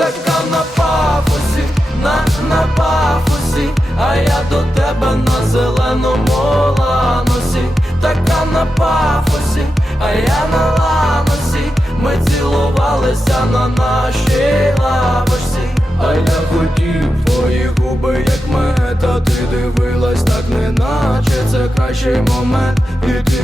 така на пафосі, на, на пафосі, а я до тебе на зеленому ланосі, така на пафосі, а я на ланосі, ми цілувалися на нашій лавочці, а я хотів твої губи, як мета, ти дивилась так, неначе це кращий момент, і ти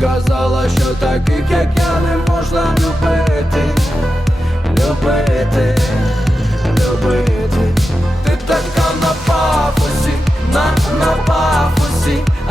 казала, що таких, як я, не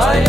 I.